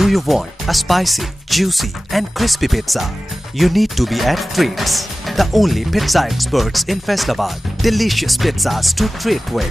Do you want a spicy, juicy, and crispy pizza? You need to be at Treats, the only pizza experts in Faisalabad. Delicious pizzas to treat with.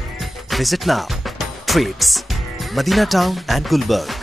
Visit now. Treats, Madina Town and Gulberg.